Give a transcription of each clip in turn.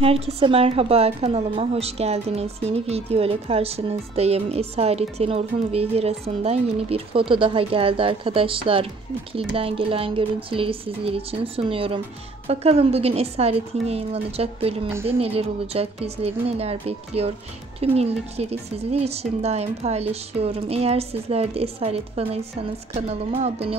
Herkese merhaba kanalıma hoş geldiniz. Yeni video ile karşınızdayım. Esaretin Orhun ve Hira'sından yeni bir foto daha geldi arkadaşlar. İkiliden gelen görüntüleri sizler için sunuyorum. Bakalım bugün Esaret'in yayınlanacak bölümünde neler olacak, bizleri neler bekliyor. Tüm yenilikleri sizler için daim paylaşıyorum. Eğer sizler de Esaret fanıysanız kanalıma abone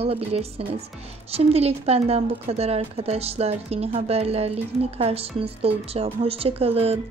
olabilirsiniz. Şimdilik benden bu kadar arkadaşlar. Yeni haberlerle yine karşınızda olacağım. Hoşçakalın.